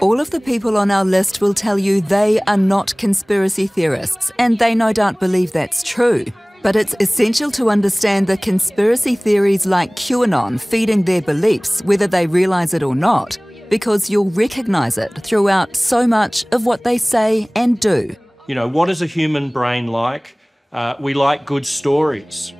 All of the people on our list will tell you they are not conspiracy theorists, and they no doubt believe that's true. But it's essential to understand the conspiracy theories like QAnon feeding their beliefs, whether they realise it or not, because you'll recognise it throughout so much of what they say and do. You know, what is a human brain like? Uh, we like good stories.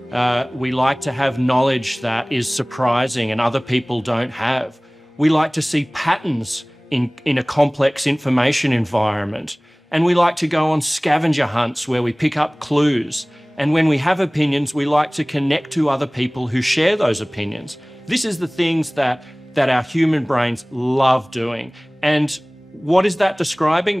Uh, we like to have knowledge that is surprising and other people don't have. We like to see patterns in, in a complex information environment. And we like to go on scavenger hunts where we pick up clues. And when we have opinions, we like to connect to other people who share those opinions. This is the things that, that our human brains love doing. And what is that describing?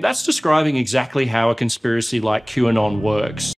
That's describing exactly how a conspiracy like QAnon works.